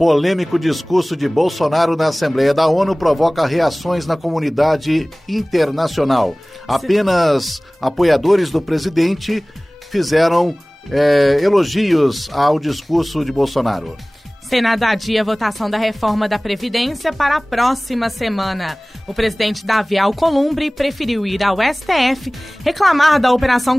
Polêmico discurso de Bolsonaro na Assembleia da ONU provoca reações na comunidade internacional. Apenas apoiadores do presidente fizeram é, elogios ao discurso de Bolsonaro. Senado adia a votação da reforma da Previdência para a próxima semana. O presidente Davi Alcolumbre preferiu ir ao STF reclamar da operação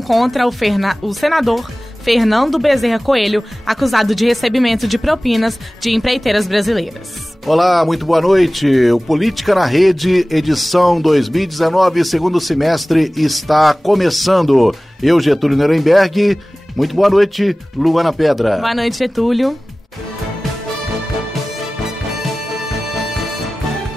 contra o, Ferna o senador Fernando Bezerra Coelho, acusado de recebimento de propinas de empreiteiras brasileiras. Olá, muito boa noite. O Política na Rede, edição 2019, segundo semestre, está começando. Eu, Getúlio Nuremberg. Muito boa noite, Luana Pedra. Boa noite, Getúlio.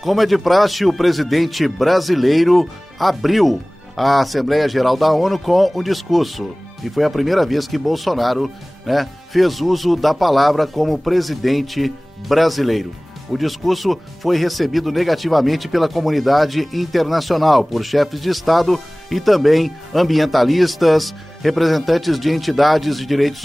Como é de praxe, o presidente brasileiro abriu a Assembleia Geral da ONU com um discurso. E foi a primeira vez que Bolsonaro né, fez uso da palavra como presidente brasileiro. O discurso foi recebido negativamente pela comunidade internacional, por chefes de Estado e também ambientalistas, representantes de entidades de direitos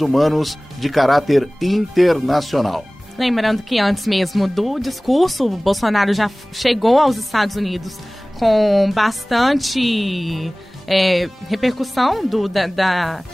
humanos de caráter internacional. Lembrando que antes mesmo do discurso, Bolsonaro já chegou aos Estados Unidos com bastante é, repercussão do, da, da,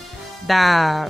da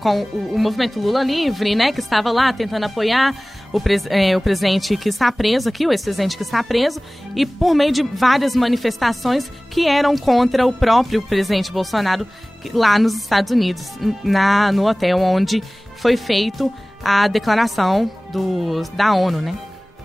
com o, o, movimento Lula Livre, né, que estava lá tentando apoiar o, pres, é, o presidente que está preso aqui, o ex-presidente que está preso, e por meio de várias manifestações que eram contra o próprio presidente Bolsonaro lá nos Estados Unidos, na, no hotel onde foi feito a declaração do, da ONU, né?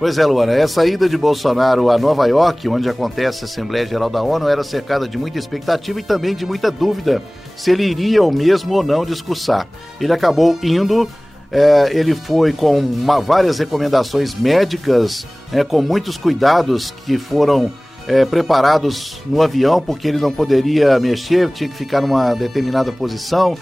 Pois é, Luana, essa ida de Bolsonaro a Nova York, onde acontece a Assembleia Geral da ONU, era cercada de muita expectativa e também de muita dúvida se ele iria ou mesmo ou não discursar. Ele acabou indo, é, ele foi com uma, várias recomendações médicas, né, com muitos cuidados que foram é, preparados no avião, porque ele não poderia mexer, tinha que ficar numa determinada posição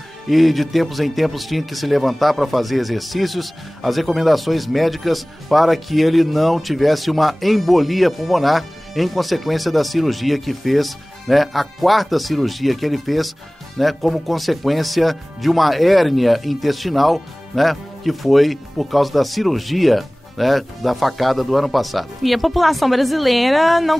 e de tempos em tempos tinha que se levantar para fazer exercícios, as recomendações médicas para que ele não tivesse uma embolia pulmonar em consequência da cirurgia que fez, né, a quarta cirurgia que ele fez, né, como consequência de uma hérnia intestinal, né, que foi por causa da cirurgia né, da facada do ano passado. E a população brasileira não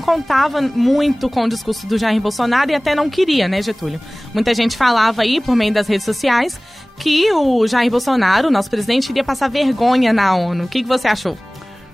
contava muito com o discurso do Jair Bolsonaro e até não queria, né, Getúlio? Muita gente falava aí, por meio das redes sociais, que o Jair Bolsonaro, nosso presidente, iria passar vergonha na ONU. O que, que você achou?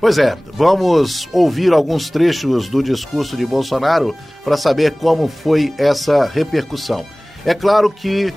Pois é, vamos ouvir alguns trechos do discurso de Bolsonaro para saber como foi essa repercussão. É claro que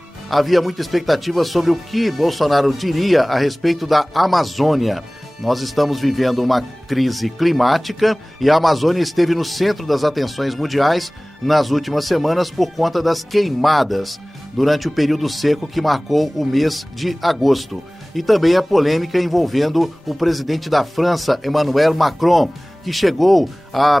havia muita expectativa sobre o que Bolsonaro diria a respeito da Amazônia. Nós estamos vivendo uma crise climática e a Amazônia esteve no centro das atenções mundiais nas últimas semanas por conta das queimadas durante o período seco que marcou o mês de agosto. E também a polêmica envolvendo o presidente da França, Emmanuel Macron, que chegou a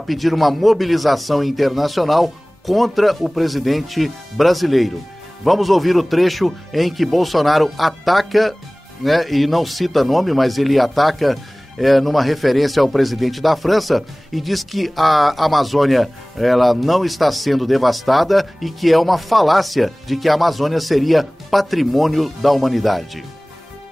pedir uma mobilização internacional contra o presidente brasileiro. Vamos ouvir o trecho em que Bolsonaro ataca né, e não cita nome, mas ele ataca é, numa referência ao presidente da França e diz que a Amazônia ela não está sendo devastada e que é uma falácia de que a Amazônia seria patrimônio da humanidade.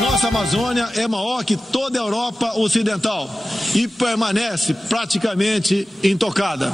Nossa Amazônia é maior que toda a Europa Ocidental e permanece praticamente intocada.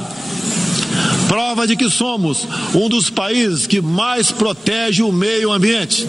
Prova de que somos um dos países que mais protege o meio ambiente.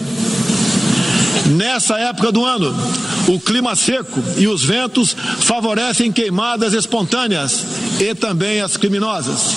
Nessa época do ano, o clima seco e os ventos favorecem queimadas espontâneas e também as criminosas.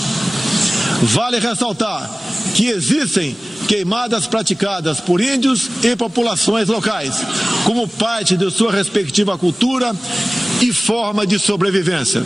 Vale ressaltar que existem queimadas praticadas por índios e populações locais, como parte de sua respectiva cultura e forma de sobrevivência.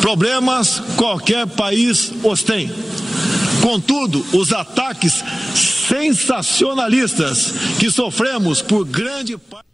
Problemas qualquer país os tem. Contudo, os ataques sensacionalistas que sofremos por grande parte.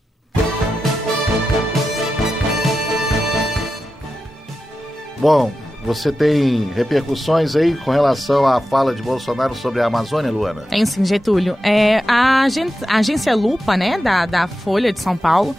Bom, você tem repercussões aí com relação à fala de Bolsonaro sobre a Amazônia, Luana? Tem sim, Getúlio. É, a, a agência Lupa, né, da, da Folha de São Paulo,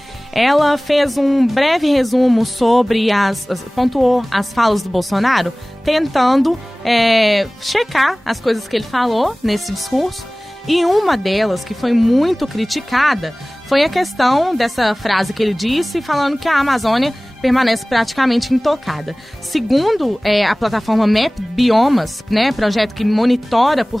ela fez um breve resumo sobre as, as pontuou as falas do Bolsonaro, tentando é, checar as coisas que ele falou nesse discurso. E uma delas, que foi muito criticada, foi a questão dessa frase que ele disse, falando que a Amazônia permanece praticamente intocada. Segundo é, a plataforma Map Biomas, né, projeto que monitora por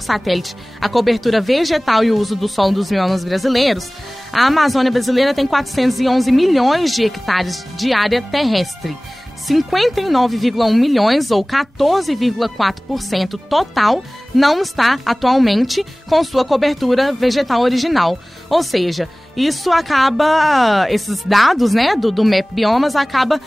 satélite a cobertura vegetal e o uso do solo dos biomas brasileiros, a Amazônia brasileira tem 411 milhões de hectares de área terrestre. 59,1 milhões, ou 14,4% total, não está atualmente com sua cobertura vegetal original. Ou seja, isso acaba, esses dados né, do, do MAP Biomas acaba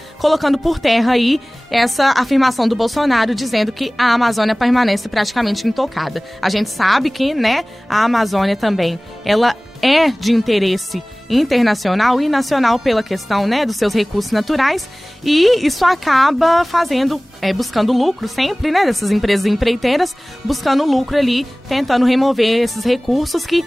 colocando por terra aí essa afirmação do Bolsonaro dizendo que a Amazônia permanece praticamente intocada. A gente sabe que né, a Amazônia também ela é de interesse internacional e nacional pela questão né, dos seus recursos naturais e isso acaba fazendo, é, buscando lucro sempre, né, dessas empresas empreiteiras, buscando lucro ali, tentando remover esses recursos que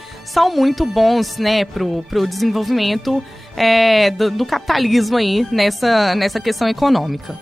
são muito bons né, para o desenvolvimento é, do, do capitalismo aí nessa, nessa questão econômica.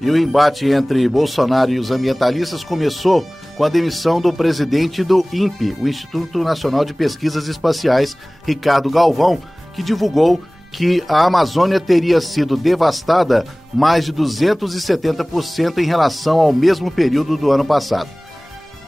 E o embate entre Bolsonaro e os ambientalistas começou com a demissão do presidente do INPE, o Instituto Nacional de Pesquisas Espaciais, Ricardo Galvão, que divulgou que a Amazônia teria sido devastada mais de 270% em relação ao mesmo período do ano passado.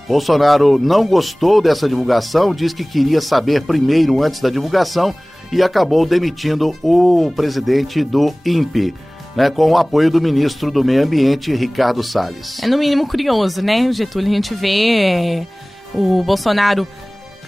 Bolsonaro não gostou dessa divulgação, diz que queria saber primeiro antes da divulgação e acabou demitindo o presidente do INPE né, com o apoio do ministro do Meio Ambiente, Ricardo Salles. É no mínimo curioso, né, Getúlio? A gente vê é, o Bolsonaro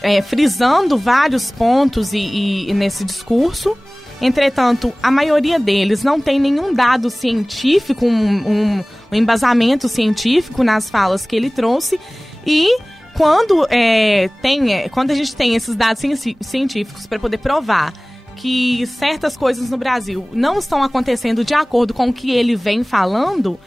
é, frisando vários pontos e, e, e nesse discurso. Entretanto, a maioria deles não tem nenhum dado científico, um, um, um embasamento científico nas falas que ele trouxe. E quando, é, tem, é, quando a gente tem esses dados científicos para poder provar que certas coisas no Brasil não estão acontecendo de acordo com o que ele vem falando,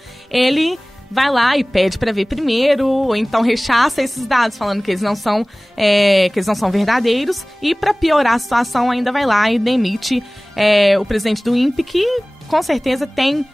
ele vai lá e pede para ver primeiro, ou então rechaça esses dados falando que eles não são é, que eles não são verdadeiros e para piorar a situação ainda vai lá e demite é, o presidente do INPE que com certeza tem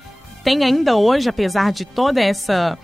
tem ainda hoje, apesar de toda essa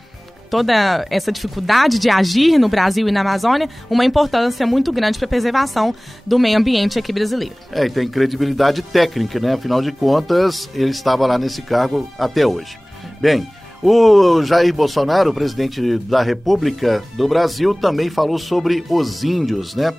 toda essa dificuldade de agir no Brasil e na Amazônia, uma importância muito grande para a preservação do meio ambiente aqui brasileiro. É, e tem credibilidade técnica, né? Afinal de contas, ele estava lá nesse cargo até hoje. Bem, o Jair Bolsonaro, presidente da República do Brasil, também falou sobre os índios, né?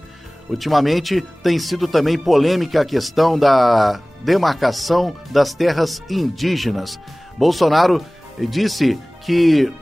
Ultimamente tem sido também polêmica a questão da demarcação das terras indígenas. Bolsonaro disse que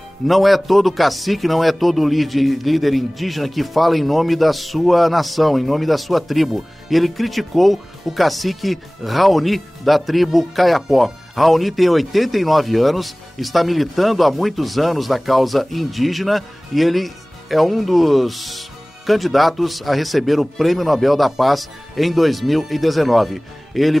não é todo cacique, não é todo líder indígena que fala em nome da sua nação, em nome da sua tribo. Ele criticou o cacique Raoni da tribo Caiapó. Raoni tem 89 anos, está militando há muitos anos na causa indígena e ele é um dos candidatos a receber o Prêmio Nobel da Paz em 2019. Ele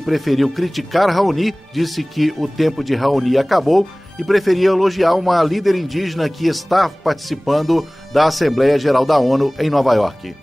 preferiu criticar Raoni, disse que o tempo de Raoni acabou e preferia elogiar uma líder indígena que está participando da Assembleia Geral da ONU em Nova York.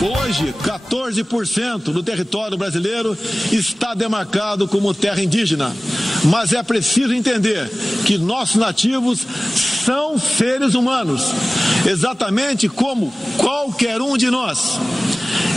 Hoje, 14% do território brasileiro está demarcado como terra indígena. Mas é preciso entender que nossos nativos são seres humanos, exatamente como qualquer um de nós.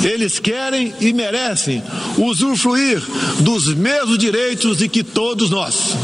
Eles querem e merecem usufruir dos mesmos direitos de que todos nós.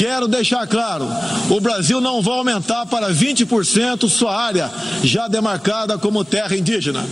Quero deixar claro: o Brasil não vai aumentar para 20% sua área já demarcada como terra indígena,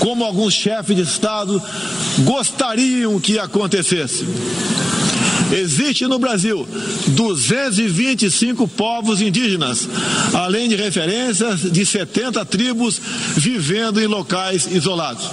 como alguns chefes de Estado gostariam que acontecesse. Existe no Brasil 225 povos indígenas, além de referências de 70 tribos vivendo em locais isolados.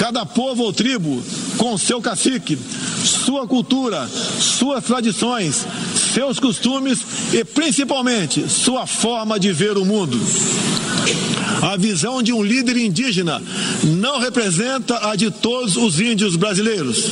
Cada povo ou tribo, com seu cacique, sua cultura, suas tradições, seus costumes e principalmente sua forma de ver o mundo. A visão de um líder indígena não representa a de todos os índios brasileiros.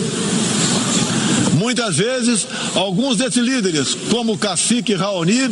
Muitas vezes, alguns desses líderes, como o cacique Raoni,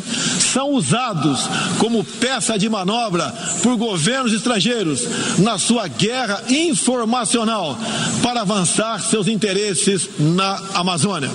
são usados como peça de manobra por governos estrangeiros na sua guerra informacional para avançar seus interesses na Amazônia.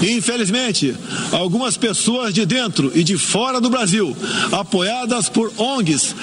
Infelizmente, algumas pessoas de dentro e de fora do Brasil, apoiadas por ONGs,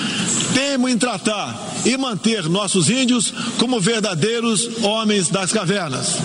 temem tratar e manter nossos índios como verdadeiros homens das cavernas.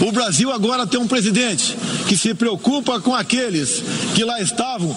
O Brasil agora tem um presidente que se preocupa com aqueles que lá estavam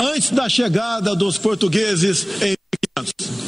antes da chegada dos portugueses em 1500.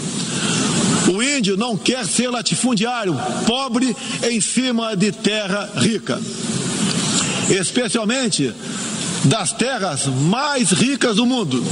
O índio não quer ser latifundiário, pobre em cima de terra rica. Especialmente das terras mais ricas do mundo.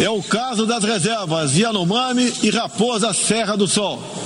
É o caso das reservas Yanomami e Raposa Serra do Sol.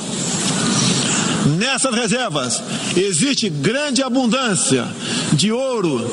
Nessas reservas existe grande abundância de ouro,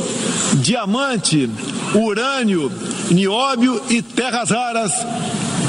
diamante, urânio, nióbio e terras raras,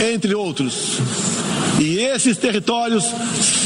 entre outros. E esses territórios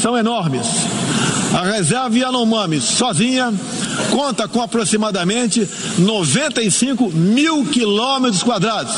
são enormes. A reserva Yanomami sozinha conta com aproximadamente 95 mil quilômetros quadrados,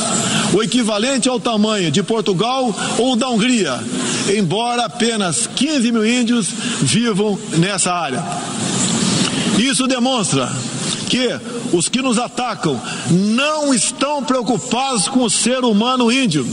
o equivalente ao tamanho de Portugal ou da Hungria, embora apenas 15 mil índios vivam nessa área. Isso demonstra que os que nos atacam não estão preocupados com o ser humano índio,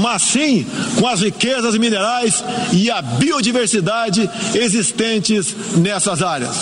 mas sim com as riquezas minerais e a biodiversidade existentes nessas áreas.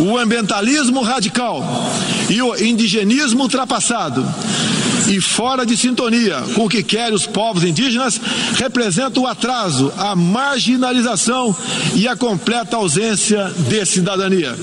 O ambientalismo radical e o indigenismo ultrapassado e fora de sintonia com o que querem os povos indígenas, representa o atraso, a marginalização e a completa ausência de cidadania.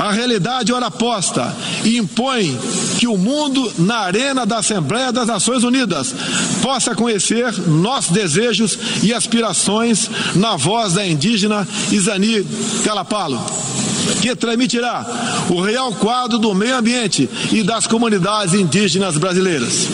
A realidade ora posta impõe que o mundo, na arena da Assembleia das Nações Unidas, possa conhecer nossos desejos e aspirações na voz da indígena Isani Calapalo que transmitirá o real quadro do meio ambiente e das comunidades indígenas brasileiras.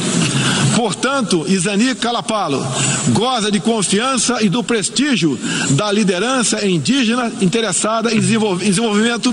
Portanto, Isani Calapalo goza de confiança e do prestígio da liderança indígena interessada em desenvolvimento,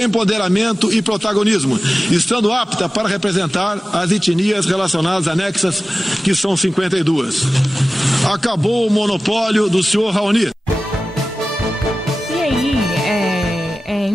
empoderamento e protagonismo, estando apta para representar as etnias relacionadas anexas, que são 52. Acabou o monopólio do senhor Raoni.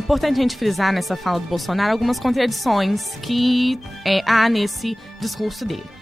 importante a gente frisar nessa fala do Bolsonaro algumas contradições que é, há nesse discurso dele.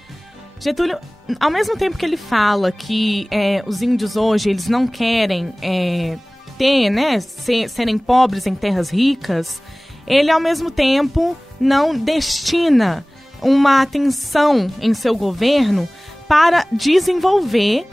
Getúlio, ao mesmo tempo que ele fala que é, os índios hoje eles não querem é, ter, né, ser, serem pobres em terras ricas, ele ao mesmo tempo não destina uma atenção em seu governo para desenvolver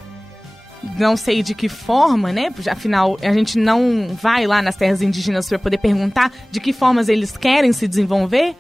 não sei de que forma, né? Afinal, a gente não vai lá nas terras indígenas para poder perguntar de que formas eles querem se desenvolver.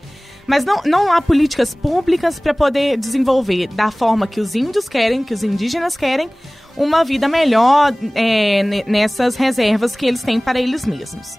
Mas não, não há políticas públicas para poder desenvolver da forma que os índios querem, que os indígenas querem, uma vida melhor é, nessas reservas que eles têm para eles mesmos.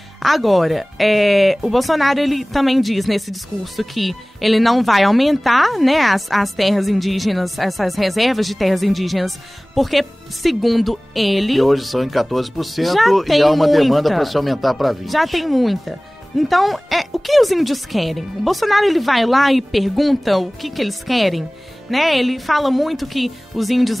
Agora, é, o Bolsonaro ele também diz nesse discurso que ele não vai aumentar né, as, as terras indígenas, essas reservas de terras indígenas, porque, segundo ele. E hoje são em 14% e há uma muita, demanda para se aumentar para 20%. Já tem muita. Então, é, o que os índios querem? O Bolsonaro ele vai lá e pergunta o que, que eles querem. Né? Ele fala muito que os índios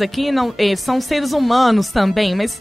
aqui não eh, são seres humanos também, mas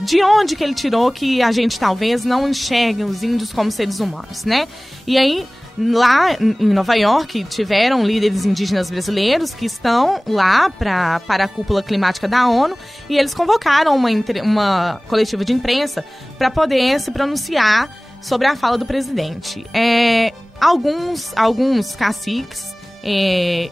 de onde que ele tirou que a gente talvez não enxergue os índios como seres humanos, né? E aí, lá em Nova York, tiveram líderes indígenas brasileiros que estão lá pra, para a cúpula climática da ONU e eles convocaram uma, uma coletiva de imprensa para poder se pronunciar sobre a fala do presidente. É, alguns, alguns caciques é,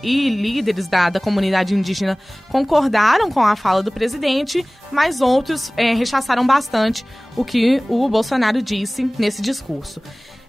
e líderes da, da comunidade indígena concordaram com a fala do presidente, mas outros é, rechaçaram bastante o que o Bolsonaro disse nesse discurso.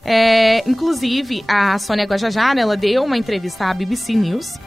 É, inclusive, a Sônia Guajajara, ela deu uma entrevista à BBC News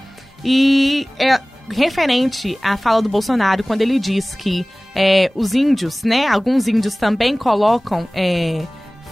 e é referente à fala do Bolsonaro quando ele diz que é, os índios, né, alguns índios também colocam é,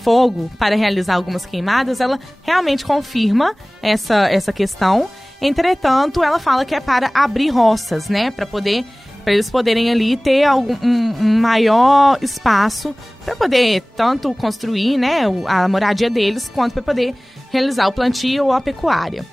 fogo para realizar algumas queimadas, ela realmente confirma essa, essa questão. Entretanto, ela fala que é para abrir roças, né? Para poder para eles poderem ali ter algum, um, um maior espaço para poder tanto construir né, a moradia deles, quanto para poder realizar o plantio ou a pecuária.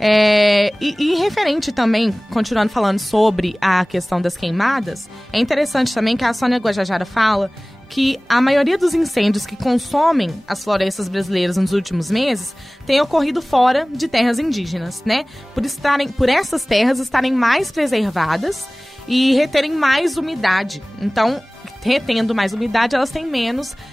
É, e, e, referente também, continuando falando sobre a questão das queimadas, é interessante também que a Sônia Guajajara fala que a maioria dos incêndios que consomem as florestas brasileiras nos últimos meses tem ocorrido fora de terras indígenas, né? Por estarem, por essas terras estarem mais preservadas e reterem mais umidade. Então, retendo mais umidade, elas têm menos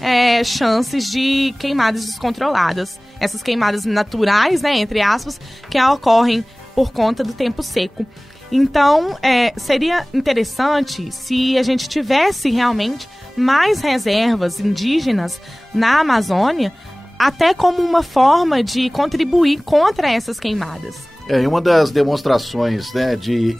é, chances de queimadas descontroladas. Essas queimadas naturais, né, entre aspas, que ocorrem por conta do tempo seco. Então, é, seria interessante se a gente tivesse realmente mais reservas indígenas na Amazônia, até como uma forma de contribuir contra essas queimadas. É, uma das demonstrações né, de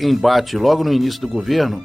embate logo no início do governo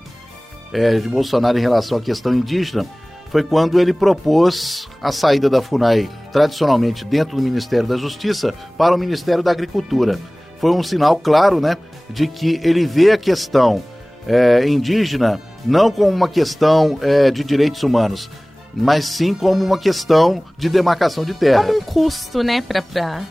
é, de Bolsonaro em relação à questão indígena foi quando ele propôs a saída da FUNAI, tradicionalmente dentro do Ministério da Justiça, para o Ministério da Agricultura. Foi um sinal claro né, de que ele vê a questão é, indígena não como uma questão é, de direitos humanos, mas sim como uma questão de demarcação de terra. Como um custo, né, para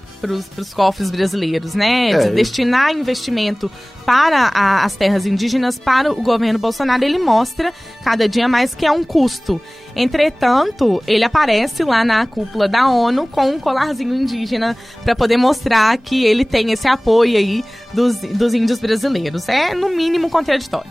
os cofres brasileiros, né? É, de destinar investimento para a, as terras indígenas, para o governo Bolsonaro, ele mostra cada dia mais que é um custo. Entretanto, ele aparece lá na cúpula da ONU com um colarzinho indígena para poder mostrar que ele tem esse apoio aí dos, dos índios brasileiros. É, no mínimo, contraditório.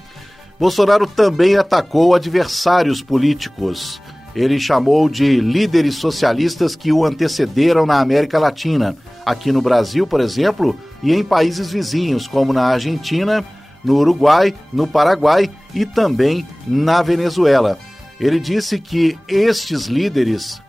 Bolsonaro também atacou adversários políticos. Ele chamou de líderes socialistas que o antecederam na América Latina, aqui no Brasil, por exemplo, e em países vizinhos, como na Argentina, no Uruguai, no Paraguai e também na Venezuela. Ele disse que estes líderes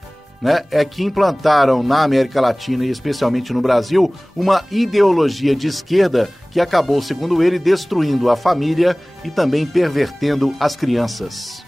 né, é que implantaram na América Latina e especialmente no Brasil uma ideologia de esquerda que acabou, segundo ele, destruindo a família e também pervertendo as crianças.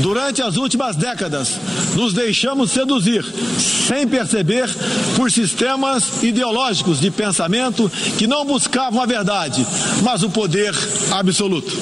Durante as últimas décadas, nos deixamos seduzir, sem perceber, por sistemas ideológicos de pensamento que não buscavam a verdade, mas o poder absoluto.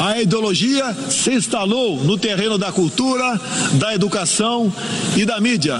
A ideologia se instalou no terreno da cultura, da educação e da mídia,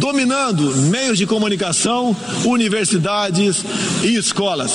dominando meios de comunicação, universidades e escolas.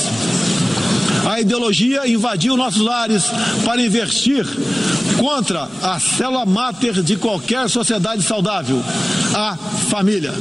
A ideologia invadiu nossos lares para investir contra a célula máter de qualquer sociedade saudável, a família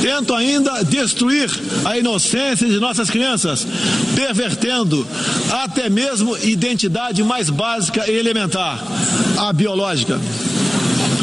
tentam ainda destruir a inocência de nossas crianças, pervertendo até mesmo identidade mais básica e elementar, a biológica.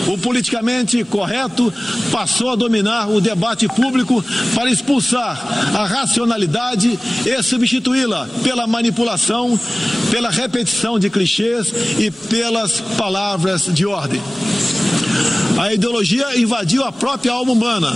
O politicamente correto passou a dominar o debate público para expulsar a racionalidade e substituí-la pela manipulação, pela repetição de clichês e pelas palavras de ordem. A ideologia invadiu a própria alma humana,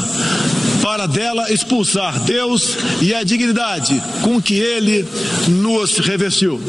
para dela expulsar Deus e a dignidade com que ele nos revestiu.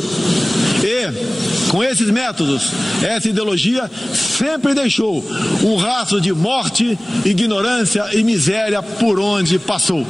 E, com esses métodos, essa ideologia sempre deixou um rastro de morte, ignorância e miséria por onde passou.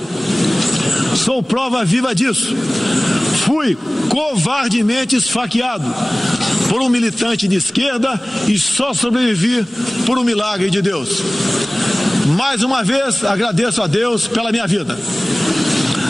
Sou prova viva disso. Fui covardemente esfaqueado por um militante de esquerda e só sobrevivi por um milagre de Deus. Mais uma vez agradeço a Deus pela minha vida.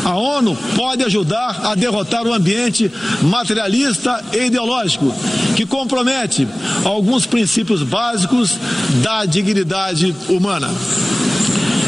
A ONU pode ajudar a derrotar o ambiente materialista e ideológico que compromete alguns princípios básicos da dignidade humana.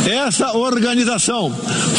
Essa organização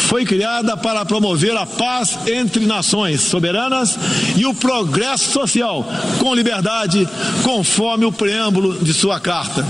foi criada para promover a paz entre nações soberanas e o progresso social com liberdade, conforme o preâmbulo de sua carta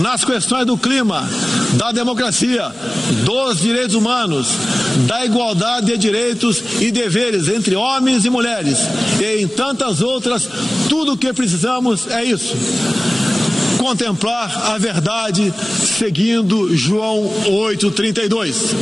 nas questões do clima, da democracia, dos direitos humanos, da igualdade de direitos e deveres entre homens e mulheres e em tantas outras, tudo o que precisamos é isso. Contemplar a verdade seguindo João 8,32.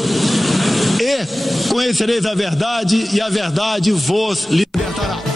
E conhecereis a verdade, e a verdade vos libertará.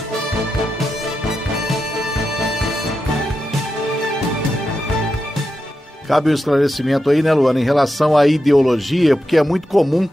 Cabe o um esclarecimento aí, né, Luana, em relação à ideologia, porque é muito comum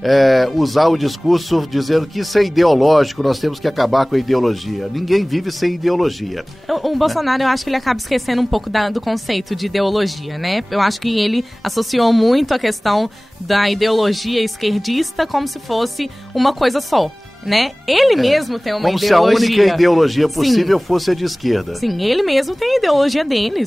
é, usar o discurso dizendo que isso é ideológico, nós temos que acabar com a ideologia. Ninguém vive sem ideologia. O, o Bolsonaro, eu acho que ele acaba esquecendo um pouco da, do conceito de ideologia, né? Eu acho que ele associou muito a questão da ideologia esquerdista como se fosse uma coisa só. Né? Ele é, mesmo tem uma como ideologia. Como se a única ideologia possível Sim. fosse a de esquerda. Sim, ele mesmo tem a ideologia dele,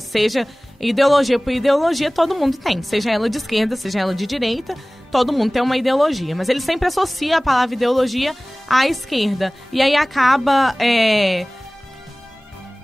seja ideologia por ideologia, todo mundo tem, seja ela de esquerda, seja ela de direita, todo mundo tem uma ideologia, mas ele sempre associa a palavra ideologia à esquerda. E aí acaba. É,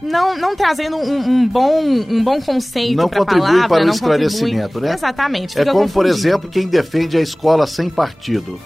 não, não trazendo um, um, bom, um bom conceito Não contribui palavra, para o esclarecimento, contribui. né? Exatamente. É como, confundido. por exemplo, quem defende a escola sem partido.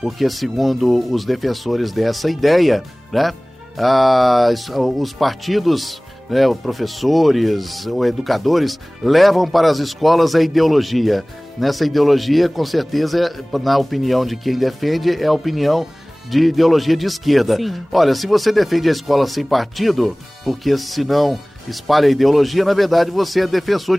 Porque, segundo os defensores dessa ideia, né, as, os partidos né, professores ou educadores levam para as escolas a ideologia. Nessa ideologia, com certeza, na opinião de quem defende, é a opinião de ideologia de esquerda. Sim. Olha, se você defende a escola sem partido, porque senão espalha a ideologia, na verdade você é defensor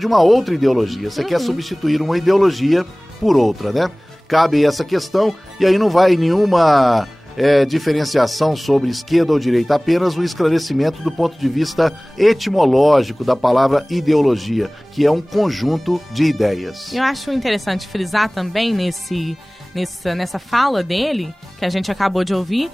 de uma outra ideologia. Você uhum. quer substituir uma ideologia por outra, né? Cabe essa questão e aí não vai nenhuma é, diferenciação sobre esquerda ou direita, apenas um esclarecimento do ponto de vista etimológico da palavra ideologia, que é um conjunto de ideias. Eu acho interessante frisar também nesse, nessa, nessa fala dele, que a gente acabou de ouvir,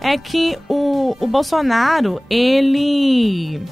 é que o, o Bolsonaro, ele.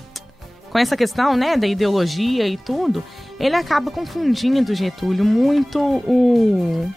Com essa questão né, da ideologia e tudo, ele acaba confundindo, Getúlio, muito o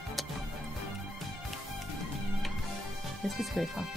Eu esqueci o que eu ia falar.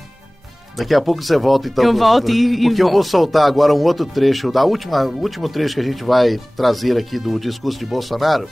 Daqui a pouco você volta então. Eu volto e. Porque e eu vou soltar agora um outro trecho, da última, o último trecho que a gente vai trazer aqui do discurso de Bolsonaro,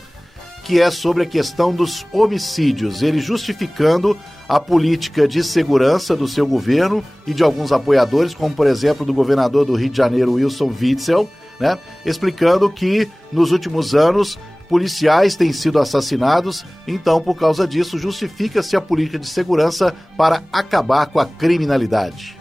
que é sobre a questão dos homicídios. Ele justificando a política de segurança do seu governo e de alguns apoiadores, como por exemplo do governador do Rio de Janeiro, Wilson Witzel, né? explicando que nos últimos anos policiais têm sido assassinados, então, por causa disso, justifica-se a política de segurança para acabar com a criminalidade.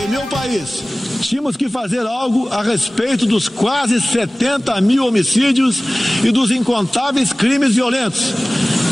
Em meu país, tínhamos que fazer algo a respeito dos quase 70 mil homicídios e dos incontáveis crimes violentos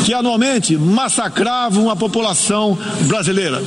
que anualmente massacravam a população brasileira.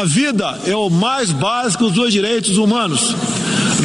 A vida é o mais básico dos direitos humanos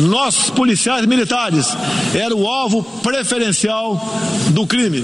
nossos policiais militares eram o alvo preferencial do crime.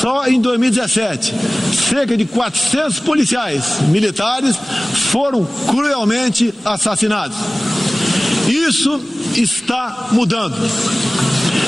Só em 2017, cerca de 400 policiais militares foram cruelmente assassinados. Isso está mudando.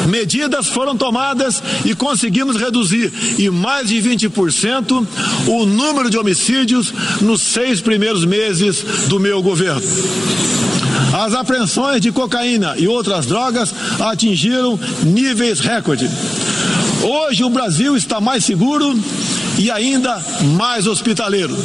Medidas foram tomadas e conseguimos reduzir em mais de 20% o número de homicídios nos seis primeiros meses do meu governo. As apreensões de cocaína e outras drogas atingiram níveis recorde. Hoje o Brasil está mais seguro e ainda mais hospitaleiro.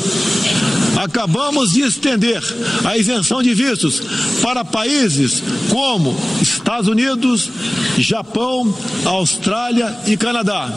Acabamos de estender a isenção de vistos para países como Estados Unidos, Japão, Austrália e Canadá.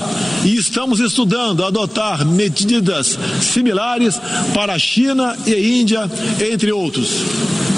E estamos estudando adotar medidas similares para China e Índia, entre outros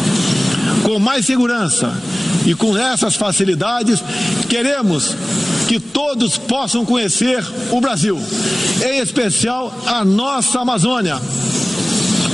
com mais segurança e com essas facilidades, queremos que todos possam conhecer o Brasil, em especial a nossa Amazônia,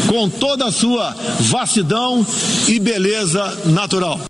com toda a sua vastidão e beleza natural.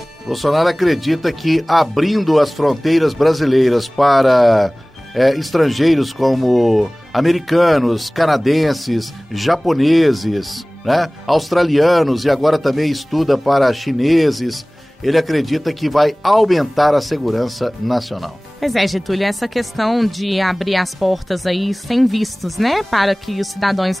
Bolsonaro acredita que abrindo as fronteiras brasileiras para é, estrangeiros como americanos, canadenses, japoneses, né? australianos e agora também estuda para chineses. Ele acredita que vai aumentar a segurança nacional. Pois é, Getúlio, essa questão de abrir as portas aí sem vistos, né, para que os cidadãos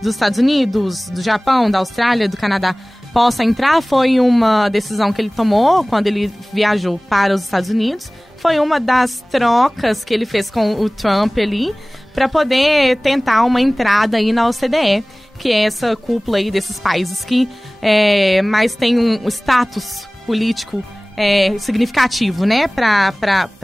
dos Estados Unidos, do Japão, da Austrália, do Canadá possam entrar, foi uma decisão que ele tomou quando ele viajou para os Estados Unidos. Foi uma das trocas que ele fez com o Trump ali para poder tentar uma entrada aí na OCDE que é essa cúpula aí desses países que é, mais tem um status político é, significativo, né, para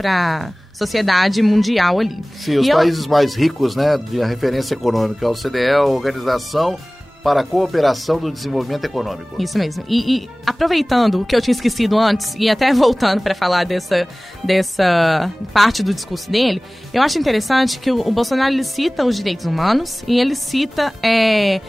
a sociedade mundial ali. Sim, os e países eu... mais ricos, né, de referência econômica, a OCDE é a Organização para a cooperação do desenvolvimento econômico. Isso mesmo. E, e aproveitando o que eu tinha esquecido antes, e até voltando para falar dessa, dessa parte do discurso dele, eu acho interessante que o, o Bolsonaro ele cita os direitos humanos e ele cita. É,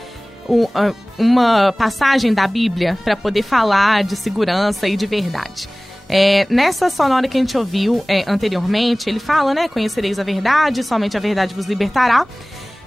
o, uma passagem da Bíblia para poder falar de segurança e de verdade. É, nessa sonora que a gente ouviu é, anteriormente, ele fala, né? Conhecereis a verdade, somente a verdade vos libertará.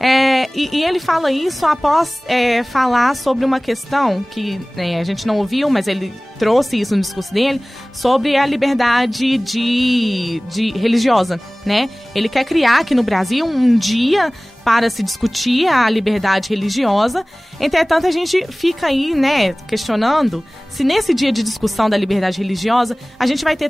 É, e, e, ele fala isso após é, falar sobre uma questão que né, a gente não ouviu, mas ele trouxe isso no discurso dele, sobre a liberdade de, de religiosa, né? Ele quer criar aqui no Brasil um dia para se discutir a liberdade religiosa. Entretanto, a gente fica aí, né, questionando se nesse dia de discussão da liberdade religiosa, a gente vai ter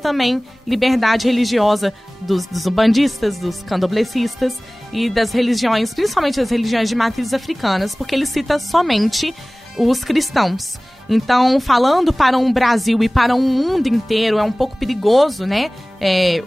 também liberdade religiosa dos, dos umbandistas, dos candoblecistas e das religiões, principalmente das religiões de matrizes africanas, porque ele cita somente os cristãos. Então, falando para um Brasil e para um mundo inteiro, é um pouco perigoso, né? É,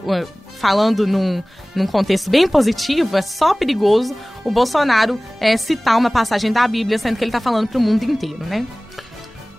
falando num, num contexto bem positivo, é só perigoso o Bolsonaro é, citar uma passagem da Bíblia, sendo que ele está falando para o mundo inteiro, né?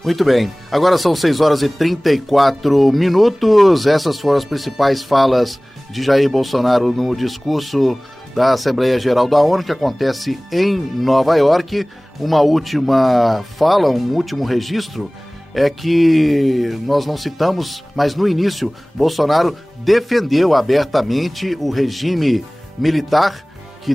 Muito bem. Agora são 6 horas e 34 minutos. Essas foram as principais falas de Jair Bolsonaro no discurso da Assembleia Geral da ONU, que acontece em Nova York. Uma última fala, um último registro é que nós não citamos, mas no início, Bolsonaro defendeu abertamente o regime militar que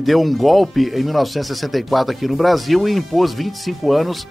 deu um golpe em 1964 aqui no Brasil e impôs 25 anos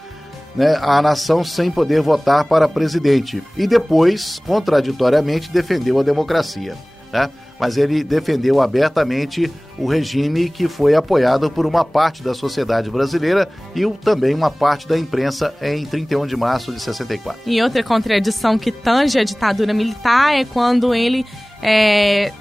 né, à nação sem poder votar para presidente. E depois, contraditoriamente, defendeu a democracia. Né? Mas ele defendeu abertamente o regime que foi apoiado por uma parte da sociedade brasileira e também uma parte da imprensa em 31 de março de 64. E outra contradição que tange a ditadura militar é quando ele é,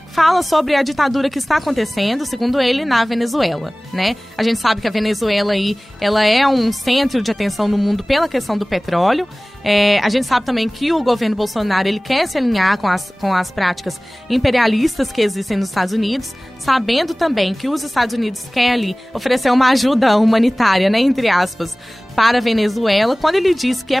fala sobre a ditadura que está acontecendo, segundo ele, na Venezuela, né? A gente sabe que a Venezuela aí, ela é um centro de atenção no mundo pela questão do petróleo. É, a gente sabe também que o governo Bolsonaro ele quer se alinhar com as, com as práticas imperialistas que existem nos Estados Unidos, sabendo também que os Estados Unidos querem ali oferecer uma ajuda humanitária, né, entre aspas, para a Venezuela, quando ele diz que é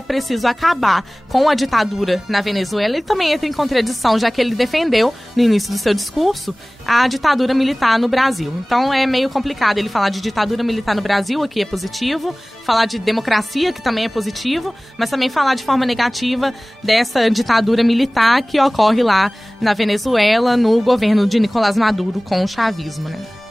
preciso acabar com a ditadura na Venezuela, ele também entra em contradição, já que ele defendeu, no início do seu discurso, a ditadura militar no Brasil. Então é meio complicado ele falar de ditadura militar no Brasil, aqui é positivo, falar de democracia, que também é positivo, mas também falar de forma negativa dessa ditadura militar que ocorre lá na Venezuela, no governo de Nicolás Maduro com o chavismo, né?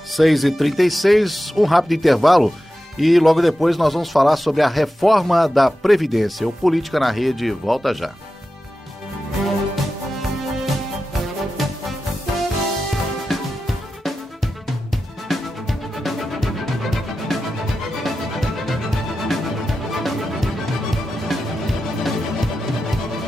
6h36, um rápido intervalo. E logo depois nós vamos falar sobre a reforma da Previdência. O Política na Rede volta já.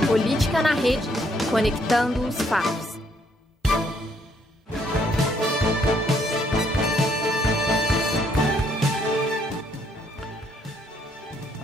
Política na Rede, conectando os fatos.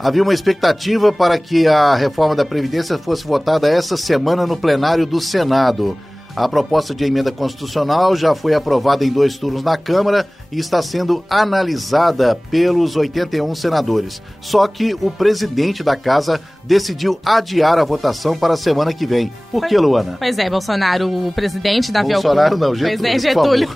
Havia uma expectativa para que a reforma da Previdência fosse votada essa semana no plenário do Senado. A proposta de emenda constitucional já foi aprovada em dois turnos na Câmara e está sendo analisada pelos 81 senadores. Só que o presidente da casa decidiu adiar a votação para a semana que vem. Por pois, que, Luana? Pois é, Bolsonaro, o presidente Davi Bolsonaro Alcolumbre. não, Getúlio. Pois é, Getúlio.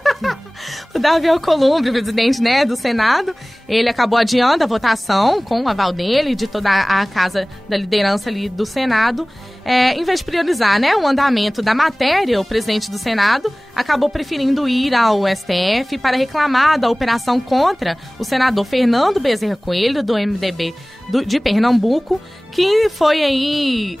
o Davi Alcolumbre, presidente né, do Senado, ele acabou adiando a votação com o aval dele, de toda a casa da liderança ali do Senado. É, em vez de priorizar né, o andamento da matéria, o presidente do Senado acabou preferindo ir ao STF para reclamar da operação contra o senador Fernando Bezerra Coelho, do MDB do, de Pernambuco, que foi aí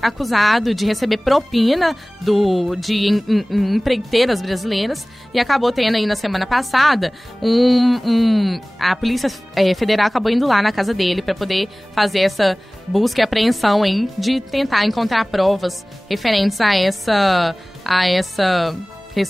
acusado de receber propina do, de em, em, empreiteiras brasileiras e acabou tendo aí na semana passada um, um a polícia é, federal acabou indo lá na casa dele para poder fazer essa busca e apreensão aí de tentar encontrar provas referentes a essa a essa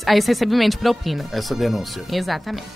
a esse recebimento de propina. Essa denúncia. Exatamente.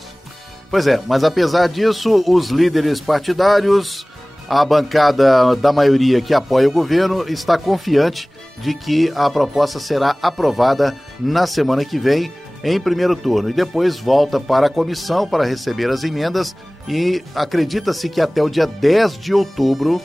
Pois é, mas apesar disso, os líderes partidários a bancada da maioria que apoia o governo está confiante de que a proposta será aprovada na semana que vem em primeiro turno e depois volta para a comissão para receber as emendas e acredita-se que até o dia 10 de outubro,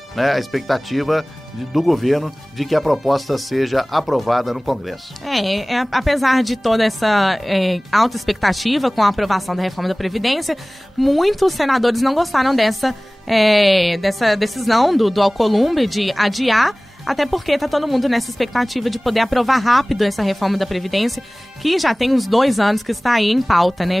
né, a expectativa do governo de que a proposta seja aprovada no Congresso. É, é apesar de toda essa é, alta expectativa com a aprovação da reforma da Previdência, muitos senadores não gostaram dessa, é, dessa decisão do, do Alcolumbre de adiar até porque está todo mundo nessa expectativa de poder aprovar rápido essa reforma da Previdência, que já tem uns dois anos que está aí em pauta, né,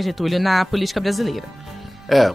Getúlio, na política brasileira. É,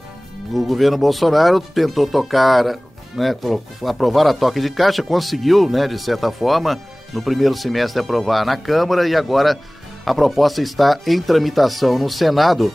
o governo Bolsonaro tentou tocar né, aprovar a toque de caixa, conseguiu, né, de certa forma, no primeiro semestre aprovar na Câmara e agora a proposta está em tramitação no Senado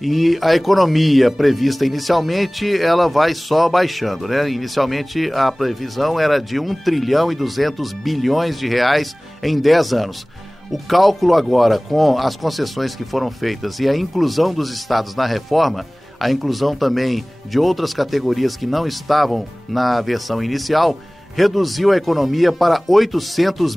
e a economia prevista inicialmente, ela vai só baixando, né? Inicialmente a previsão era de 1 trilhão e 200 bilhões de reais em 10 anos. O cálculo agora com as concessões que foram feitas e a inclusão dos estados na reforma a inclusão também de outras categorias que não estavam na versão inicial, reduziu a economia para 800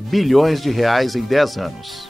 bilhões de reais em 10 anos.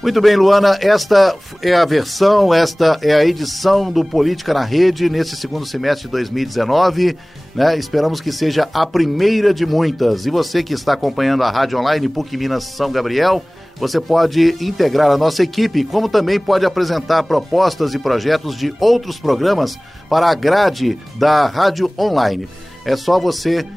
Muito bem, Luana, esta é a versão, esta é a edição do Política na Rede nesse segundo semestre de 2019. Né? Esperamos que seja a primeira de muitas. E você que está acompanhando a Rádio Online PUC Minas São Gabriel, você pode integrar a nossa equipe, como também pode apresentar propostas e projetos de outros programas para a grade da Rádio Online é só você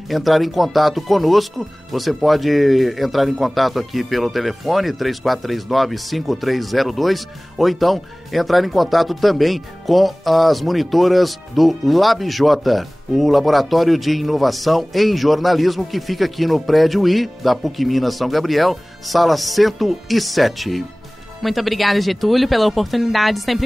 entrar em contato conosco. Você pode entrar em contato aqui pelo telefone 3439-5302 ou então entrar em contato também com as monitoras do LabJ, o Laboratório de Inovação em Jornalismo, que fica aqui no prédio I da PUC Minas São Gabriel, sala 107. Muito obrigada, Getúlio, pela oportunidade. Sempre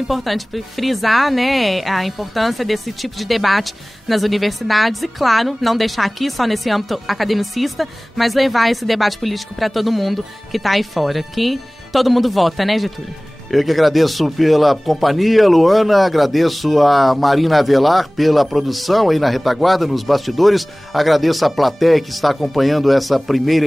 importante frisar né, a importância desse tipo de debate nas universidades e, claro, não deixar aqui só nesse âmbito academicista, mas levar esse debate político para todo mundo que está aí fora. Que todo mundo vota, né, Getúlio? Eu que agradeço pela companhia, Luana, agradeço a Marina Avelar pela produção aí na retaguarda, nos bastidores, agradeço a plateia que está acompanhando essa primeira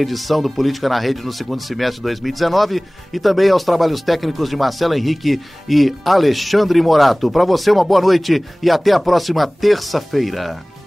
edição do Política na Rede no segundo semestre de 2019 e também aos trabalhos técnicos de Marcelo Henrique e Alexandre Morato. Para você, uma boa noite e até a próxima terça-feira.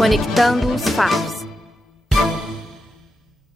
Conectando os fatos.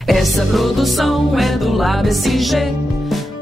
Essa produção é do Lab SG,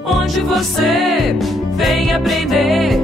onde você vem aprender